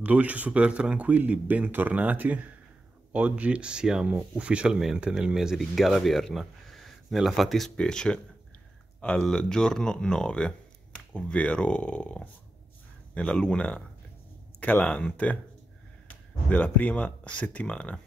Dolci super tranquilli, bentornati. Oggi siamo ufficialmente nel mese di Galaverna, nella fattispecie al giorno 9, ovvero nella luna calante della prima settimana.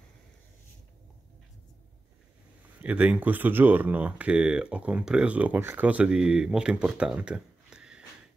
Ed è in questo giorno che ho compreso qualcosa di molto importante,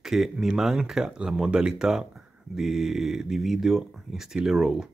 che mi manca la modalità di, di video in stile RAW,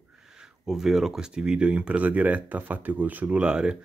ovvero questi video in presa diretta fatti col cellulare,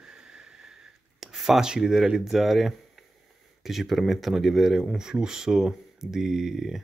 facili da realizzare, che ci permettano di avere un flusso di,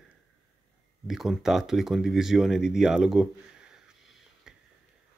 di contatto, di condivisione, di dialogo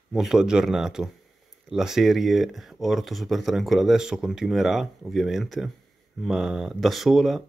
molto aggiornato. La serie Orto Super Tranquillo adesso continuerà, ovviamente, ma da sola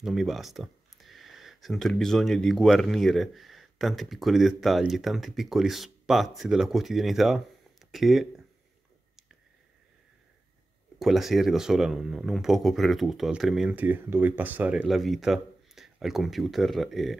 non mi basta. Sento il bisogno di guarnire tanti piccoli dettagli, tanti piccoli spazi della quotidianità che quella serie da sola non, non può coprire tutto, altrimenti dovevi passare la vita al computer e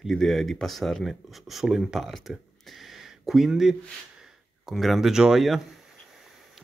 l'idea è di passarne solo in parte. Quindi, con grande gioia,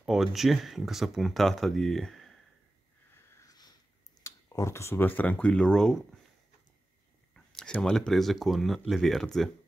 oggi, in questa puntata di Orto Super Tranquillo Row, siamo alle prese con le verze.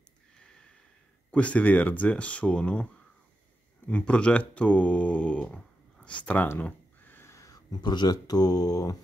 Queste verze sono un progetto strano, un progetto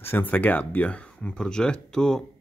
senza gabbia, un progetto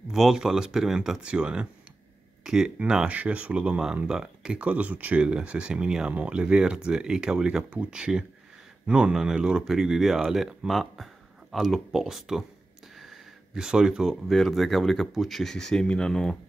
volto alla sperimentazione che nasce sulla domanda che cosa succede se seminiamo le verze e i cavoli cappucci non nel loro periodo ideale, ma all'opposto. Di solito Verde e Cavoli Cappucci si seminano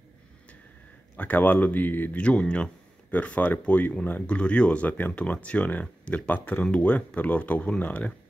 a cavallo di, di giugno per fare poi una gloriosa piantumazione del pattern 2 per l'orto autunnale.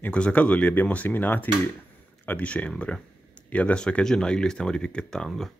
In questo caso li abbiamo seminati a dicembre e adesso che è gennaio li stiamo ripicchettando.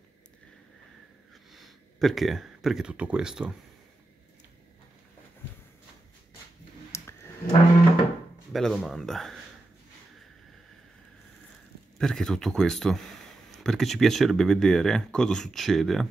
Perché? Perché tutto questo? Bella domanda. Perché tutto questo? Perché ci piacerebbe vedere cosa succede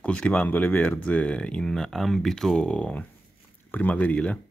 coltivando le verze in ambito primaverile,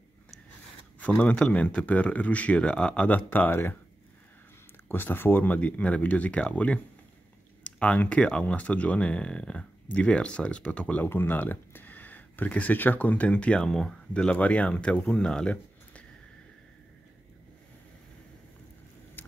fondamentalmente per riuscire a adattare questa forma di meravigliosi cavoli anche a una stagione diversa rispetto a quella autunnale. Perché se ci accontentiamo della variante autunnale,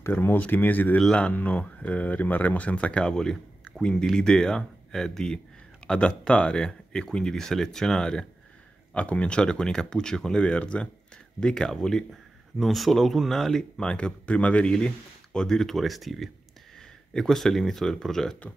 per molti mesi dell'anno eh, rimarremo senza cavoli, quindi l'idea è di adattare e quindi di selezionare, a cominciare con i cappucci e con le verze, dei cavoli non solo autunnali ma anche primaverili o addirittura estivi. E questo è l'inizio del progetto.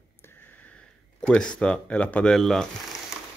Questa è la padella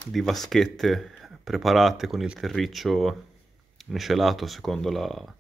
di vaschette preparate con il terriccio miscelato secondo la,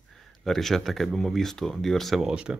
la ricetta che abbiamo visto diverse volte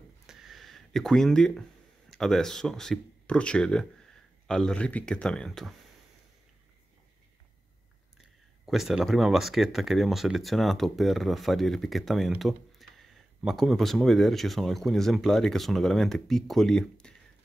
e quindi adesso si procede al ripicchettamento. Questa è la prima vaschetta che abbiamo selezionato per fare il ripicchettamento, ma come possiamo vedere ci sono alcuni esemplari che sono veramente piccoli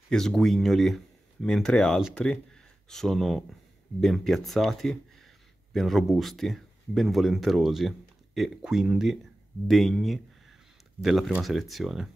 e sguignoli, mentre altri sono ben piazzati, ben robusti, ben volenterosi e quindi degni della prima selezione.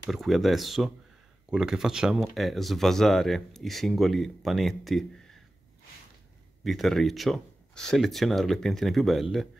Per cui adesso quello che facciamo è svasare i singoli panetti di terriccio, selezionare le piantine più belle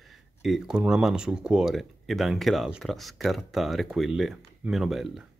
e con una mano sul cuore ed anche l'altra scartare quelle meno belle.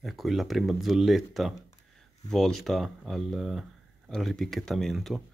Ecco la prima zolletta volta al, al ripicchettamento.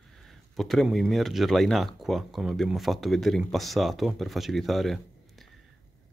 Potremmo immergerla in acqua come abbiamo fatto vedere in passato per facilitare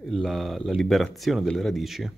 la, la liberazione delle radici,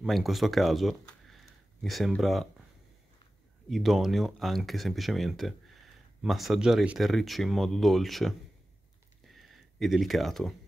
ma in questo caso mi sembra idoneo anche semplicemente massaggiare il terriccio in modo dolce e delicato,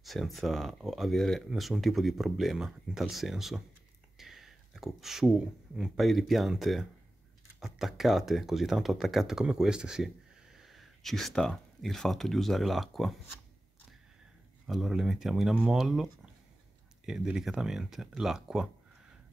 senza avere nessun tipo di problema in tal senso. Ecco, su un paio di piante attaccate, così tanto attaccate come queste, sì, ci sta il fatto di usare l'acqua allora le mettiamo in ammollo e delicatamente l'acqua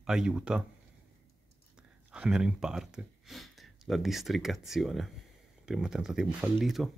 aiuta, almeno in parte, la districazione. Primo tentativo fallito,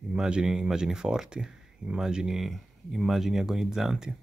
immagini, immagini forti, immagini, immagini agonizzanti.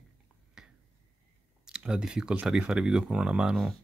La difficoltà di fare video con una mano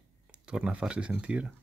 torna a farsi sentire.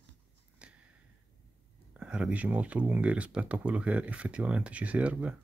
Radici molto lunghe rispetto a quello che effettivamente ci serve,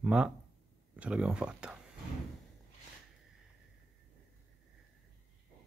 ma ce l'abbiamo fatta.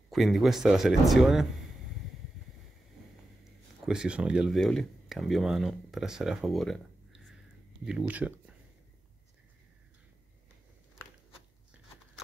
Quindi questa è la selezione, questi sono gli alveoli, cambio mano per essere a favore di luce.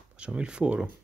Facciamo il foro,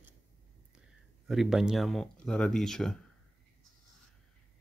ribagniamo la radice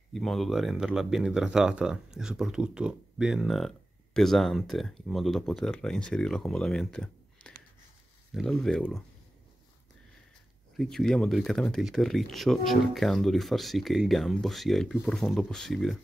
in modo da renderla ben idratata e soprattutto ben pesante in modo da poter inserirla comodamente nell'alveolo. Richiudiamo delicatamente il terriccio cercando di far sì che il gambo sia il più profondo possibile,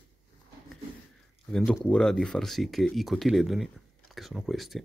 avendo cura di far sì che i cotiledoni, che sono questi,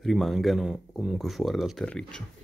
rimangano comunque fuori dal terriccio.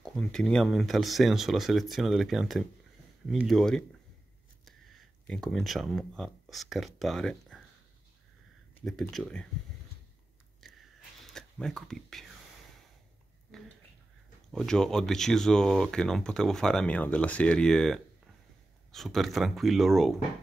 Continuiamo in tal senso la selezione delle piante migliori e incominciamo a scartare le peggiori. Ma ecco Pippi. Oggi ho deciso che non potevo fare a meno della serie Super Tranquillo Row.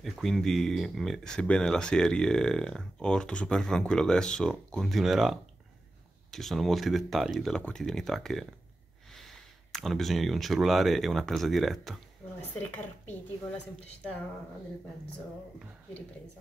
E quindi, sebbene la serie Orto Super Tranquillo adesso continuerà, ci sono molti dettagli della quotidianità che hanno bisogno di un cellulare e una presa diretta. Devono essere carpiti con la semplicità del mezzo di ripresa.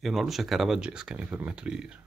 E una luce caravaggesca, mi permetto di dire.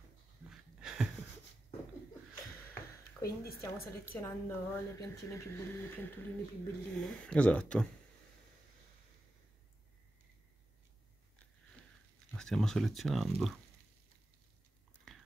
Quindi stiamo selezionando le piantine più belline, piantuline più belline. Esatto. La stiamo selezionando.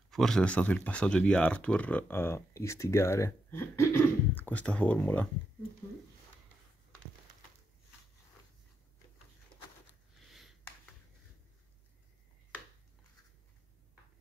Forse è stato il passaggio di Arthur a istigare questa formula.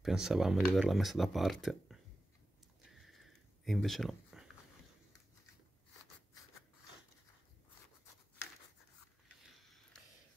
Pensavamo di averla messa da parte e invece no.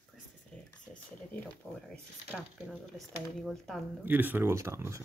Queste se, se, se le tiro ho paura che si strappino, tu le stai rivoltando? Io li sto rivoltando, sì.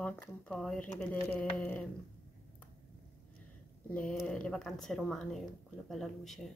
Anche un po' il rivedere le, le vacanze romane, quello per la luce,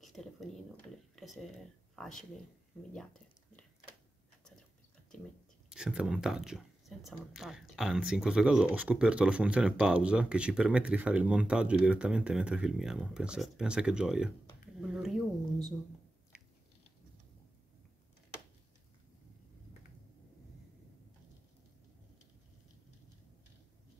il telefonino, quelle riprese facili, immediate, dirette, senza troppi sbattimenti. Senza montaggio. Senza montaggio. Anzi, in questo caso ho scoperto la funzione pausa che ci permette di fare il montaggio direttamente mentre filmiamo. Pensa, pensa che gioia. Glorioso.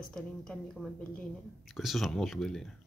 Queste le intendi come belline? Queste sono molto belline.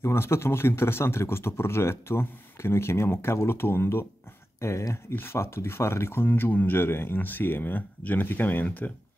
E un aspetto molto interessante di questo progetto, che noi chiamiamo cavolo tondo, è il fatto di far ricongiungere insieme geneticamente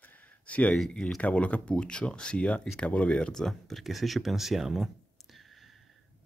sia il, il cavolo cappuccio sia il cavolo verza, perché se ci pensiamo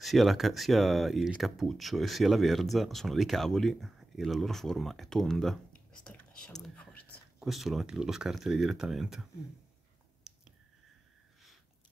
sia, la, sia, il cappuccio e sia la verza sono dei cavoli e la loro forma è tonda. Questo lo lasciamo in forza. Questo lo, lo scarterei direttamente. Mm.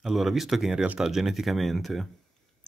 Allora, visto che in realtà geneticamente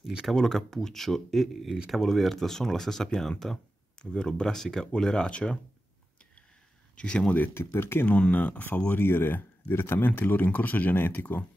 il cavolo cappuccio e il cavolo verza sono la stessa pianta, ovvero Brassica oleracea, ci siamo detti perché non favorire direttamente il loro incrocio genetico,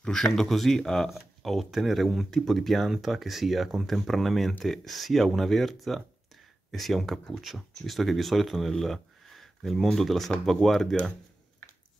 riuscendo così a a ottenere un tipo di pianta che sia contemporaneamente sia una verza e sia un cappuccio, visto che di solito nel, nel mondo della salvaguardia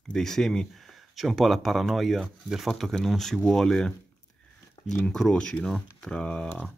dei semi c'è un po' la paranoia del fatto che non si vuole gli incroci no? tra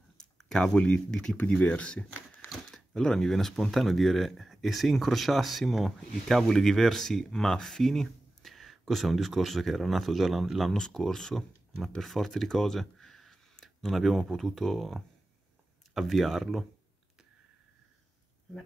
cavoli di tipi diversi. Allora mi viene spontaneo dire, e se incrociassimo i cavoli diversi ma affini, Questo è un discorso che era nato già l'anno scorso, ma per forza di cose non abbiamo potuto avviarlo. Beh,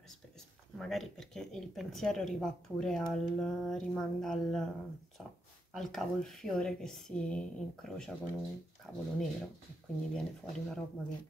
magari perché il pensiero arriva pure al, rimanda al, so, al cavolfiore che si incrocia con un cavolo nero e quindi viene fuori una roba che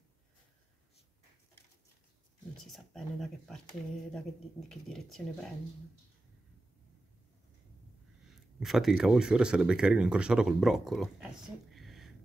non si sa bene da che parte, da che, che direzione prende. Infatti il cavolfiore sarebbe carino incrociarlo col broccolo. Eh sì.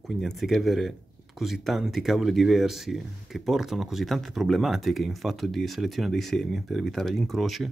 Quindi anziché avere così tanti cavoli diversi che portano così tante problematiche in fatto di selezione dei semi per evitare gli incroci,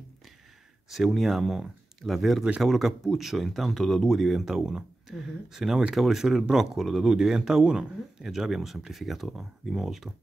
se uniamo la verde del cavolo cappuccio, intanto da 2 diventa 1. Uh-huh. Se uniamo il cavolo fiore del broccolo, da 2 diventa 1 uh-huh. e già abbiamo semplificato di molto.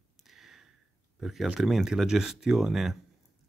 Perché altrimenti la gestione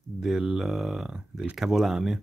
del, del cavolame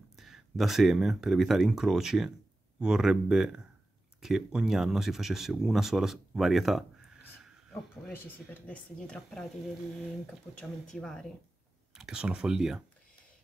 da seme per evitare incroci vorrebbe che ogni anno si facesse una sola varietà Oppure ci si perdesse dietro a pratiche di incappucciamenti vari. Che sono follia.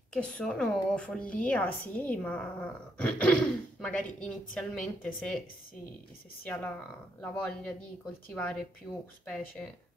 Che sono follia, sì, ma magari inizialmente se si, se si ha la, la, voglia di coltivare più specie,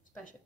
specie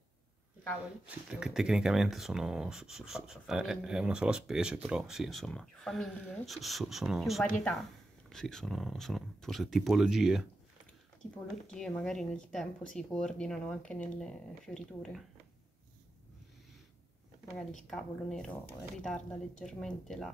cavoli. Sì, che tecnicamente sono, so, so, so, è, è, una sola specie, però sì, insomma. Più famiglie? sono, più varietà? Sì, sono, sono forse tipologie tipologie magari nel tempo si coordinano anche nelle fioriture. Magari il cavolo nero ritarda leggermente la,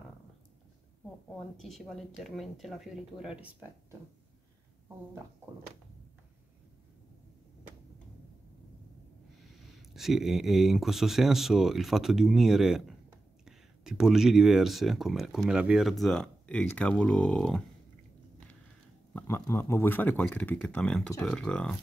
o, o anticipa leggermente la fioritura rispetto a un braccolo. Sì, e, in questo senso il fatto di unire tipologie diverse come, come la verza e il cavolo ma, ma, ma, ma, vuoi fare qualche ripicchettamento certo.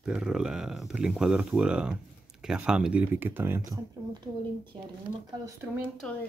per, per, l'inquadratura che ha fame di ripicchettamento? Sempre molto volentieri, mi manca lo strumento del...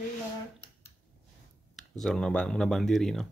Usare una, una bandierina.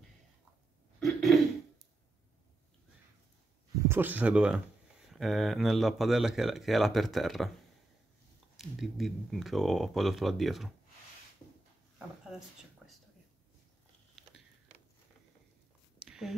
Forse sai dov'è? È nella padella che è, che è là per terra, di, di, che ho appoggiato là dietro. Vabbè, adesso c'è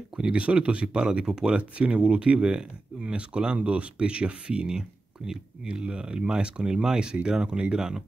Quindi di solito si parla di popolazioni evolutive mescolando specie affini, quindi il, il, mais con il mais, il grano con il grano.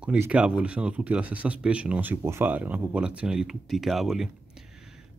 Con il cavolo, essendo tutti la stessa specie, non si può fare una popolazione di tutti i cavoli,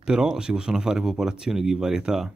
però si possono fare popolazioni di varietà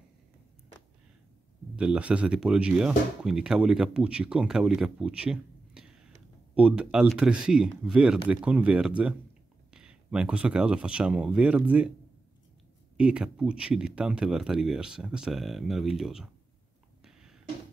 della stessa tipologia, quindi cavoli cappucci con cavoli cappucci, o altresì verde con verde, ma in questo caso facciamo verde e cappucci di tante varietà diverse. Questo è meraviglioso.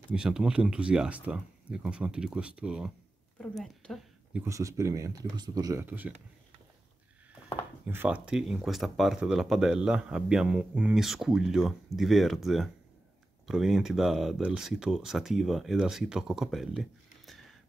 Mi sento molto entusiasta nei confronti di questo progetto, di questo esperimento, di questo progetto, sì. Infatti in questa parte della padella abbiamo un miscuglio di verze provenienti da, dal sito Sativa e dal sito Cocopelli,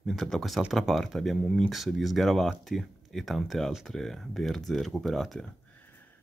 mentre da quest'altra parte abbiamo un mix di sgaravatti e tante altre verze recuperate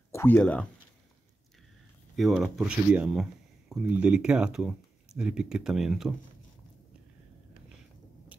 qui e là. E ora procediamo con il delicato ripicchettamento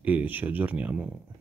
e ci aggiorniamo.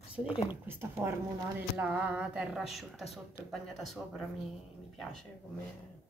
Posso dire che questa formula della terra asciutta sotto e bagnata sopra mi, mi piace come,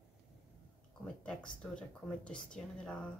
come, texture e come gestione della,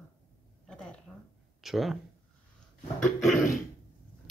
della terra? Cioè?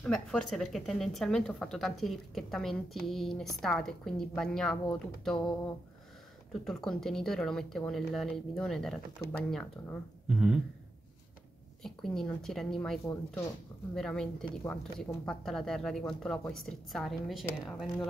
Beh, forse perché tendenzialmente ho fatto tanti ripicchettamenti in estate, quindi bagnavo tutto tutto il contenitore lo mettevo nel, nel bidone ed era tutto bagnato, no? Mm-hmm. E quindi non ti rendi mai conto veramente di quanto si compatta la terra, di quanto la puoi strizzare. Invece avendo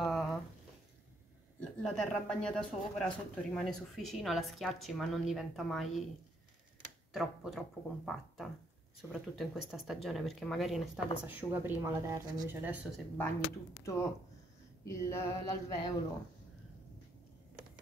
la, terra bagnata sopra, sotto rimane sufficina, la schiacci ma non diventa mai troppo troppo compatta. Soprattutto in questa stagione perché magari in estate si asciuga prima la terra, invece adesso se bagni tutto l'alveolo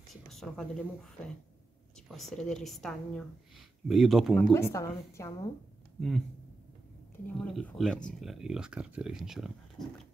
si possono fare delle muffe, ci può essere del ristagno. Beh, io dopo Ma un... questa la mettiamo? Mm. Teniamola in la, la, io la scarterei sinceramente.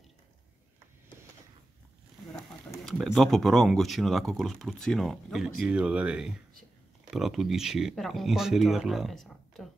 Beh, dopo però un goccino d'acqua con lo spruzzino io, sì. io glielo darei. Sì. Però tu dici però inserirla, esatto.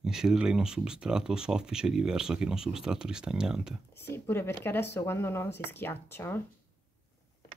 inserirla in un substrato soffice diverso che in un substrato ristagnante. Sì, pure perché adesso quando non si schiaccia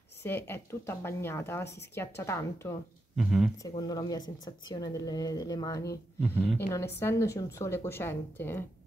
se è tutta bagnata si schiaccia tanto, uh-huh. secondo la mia sensazione delle, delle mani, uh-huh. e non essendoci un sole cocente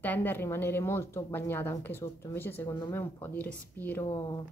tende a rimanere molto bagnata anche sotto, invece secondo me un po' di respiro,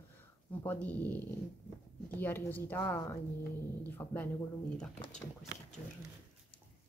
un po' di, di ariosità gli, gli fa bene con l'umidità che c'è in questi giorni.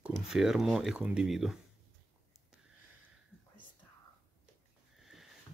Confermo e condivido.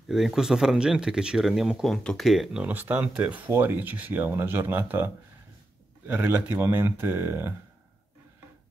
Ed è in questo frangente che ci rendiamo conto che nonostante fuori ci sia una giornata relativamente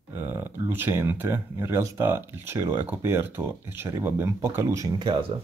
uh, lucente, in realtà il cielo è coperto e ci arriva ben poca luce in casa,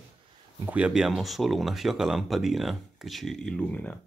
in cui abbiamo solo una fioca lampadina che ci illumina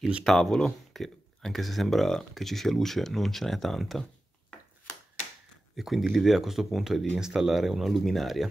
il tavolo, che anche se sembra che ci sia luce non ce n'è tanta, e quindi l'idea a questo punto è di installare una luminaria.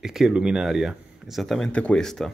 E che luminaria? Esattamente questa,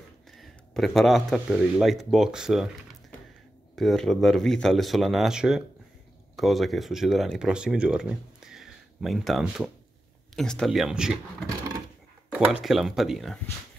preparata per il lightbox per dar vita alle solanacee, cosa che succederà nei prossimi giorni, ma intanto installiamoci qualche lampadina.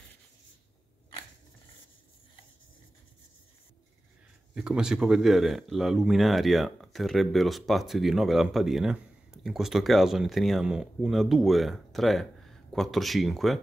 E come si può vedere la luminaria terrebbe lo spazio di 9 lampadine, in questo caso ne teniamo una, due, tre, 4-5.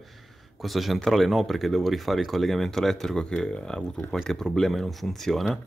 Questa centrale no perché devo rifare il collegamento elettrico che ha avuto qualche problema e non funziona.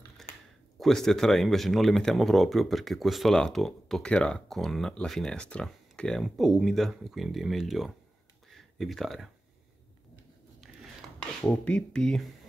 Queste tre invece non le mettiamo proprio perché questo lato toccherà con la finestra che è un po' umida e quindi è meglio evitare. Oh pipì!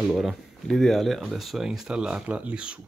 Allora, l'ideale adesso è installarla lì su.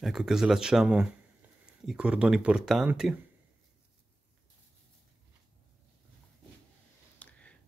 Ecco che slacciamo i cordoni portanti.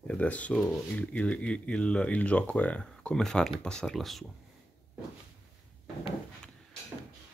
E adesso il, il, il, il gioco è come farli passare lassù.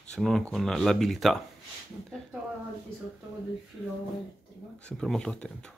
Se non con l'abilità. Attento al di sotto del filo elettrico. Sempre molto attento.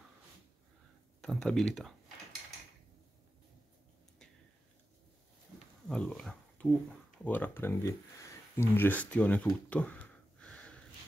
Tanta abilità. Allora, tu ora prendi in gestione tutto.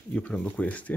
Io prendo questi.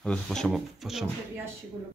Adesso facciamo... facciamo... No, riesci quello...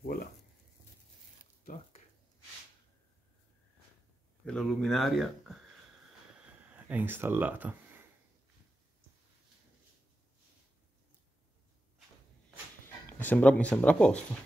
Voilà. Tac. E la luminaria è installata. Mi sembra, mi sembra a posto.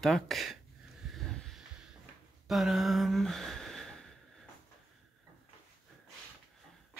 Tac. Param.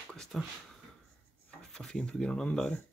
Questa fa finta di non andare.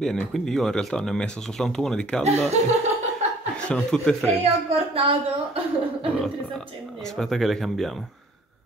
Bene, quindi io in realtà ne ho messa soltanto una di calda e sono tutte fredde. E io ho guardato allora, Aspetta che le cambiamo.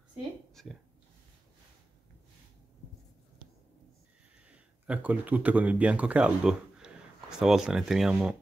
Sì? Sì. Eccole tutte con il bianco caldo. Questa volta ne teniamo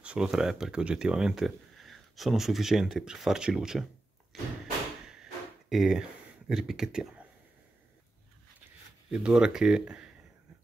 solo tre perché oggettivamente sono sufficienti per farci luce. E ripicchettiamo. Ed ora che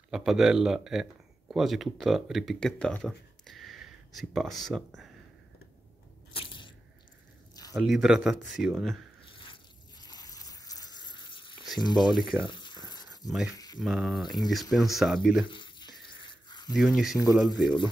la padella è quasi tutta ripicchettata, si passa all'idratazione simbolica ma, ma indispensabile di ogni singolo alveolo.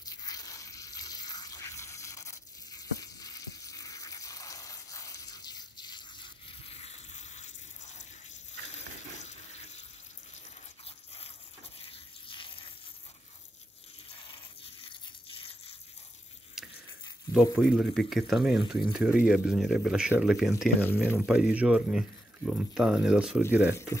Dopo il ripicchettamento, in teoria, bisognerebbe lasciare le piantine almeno un paio di giorni lontane dal sole diretto,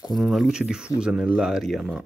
con una luce diffusa nell'aria, ma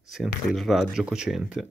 senza il raggio cocente.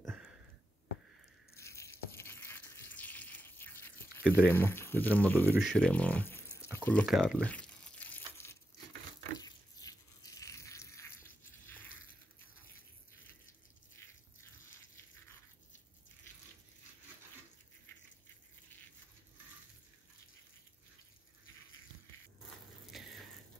Vedremo, vedremo dove riusciremo a collocarle.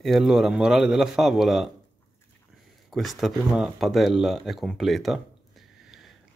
E allora, morale della favola, questa prima padella è completa.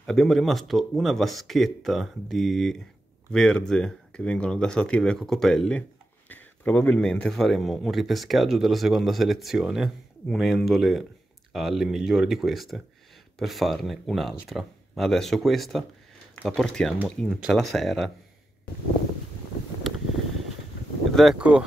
Abbiamo rimasto una vaschetta di verze che vengono da sativa e cocopelli. Probabilmente faremo un ripescaggio della seconda selezione, unendole alle migliori di queste, per farne un'altra. Ma adesso questa la portiamo in la sera. Ed ecco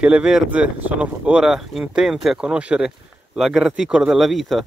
che le verze sono ora intente a conoscere la graticola della vita,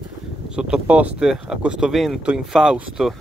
sottoposte a questo vento infausto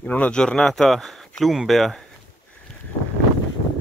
in una giornata plumbea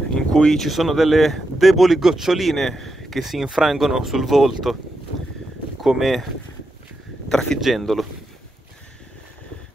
in cui ci sono delle deboli goccioline che si infrangono sul volto come trafiggendolo.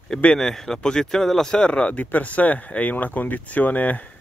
Ebbene, la posizione della serra di per sé è in una condizione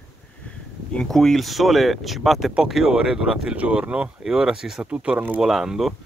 in cui il sole ci batte poche ore durante il giorno e ora si sta tutto rannuvolando,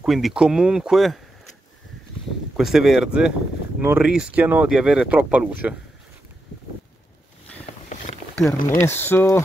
quindi comunque queste verze non rischiano di avere troppa luce. Permesso,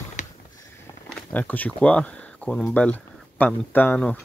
eccoci qua con un bel pantano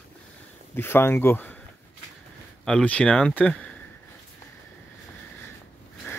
di fango allucinante.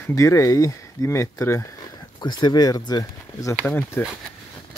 Direi di mettere queste verze esattamente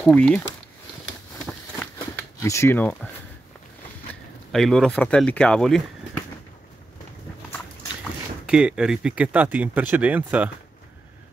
qui vicino ai loro fratelli cavoli che ripicchettati in precedenza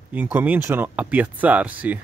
incominciano a piazzarsi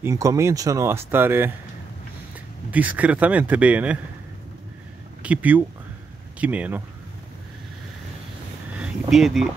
incominciano a stare discretamente bene chi più chi meno. I piedi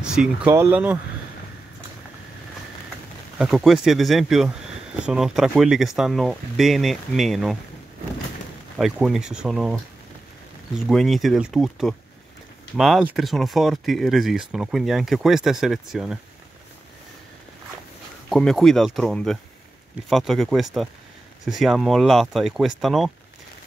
si incollano Ecco, questi ad esempio sono tra quelli che stanno bene meno. Alcuni si sono sguagniti del tutto, ma altri sono forti e resistono, quindi anche questa è selezione. Come qui d'altronde, il fatto che questa si sia ammollata e questa no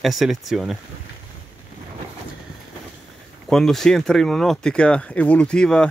è selezione. Quando si entra in un'ottica evolutiva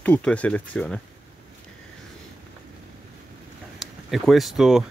tutto è selezione. E questo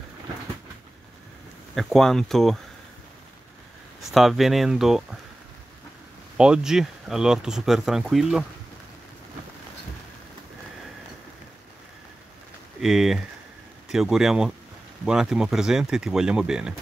è quanto sta avvenendo oggi all'orto super tranquillo. E ti auguriamo buon attimo presente e ti vogliamo bene.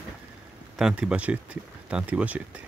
Tanti bacetti tanti bacetti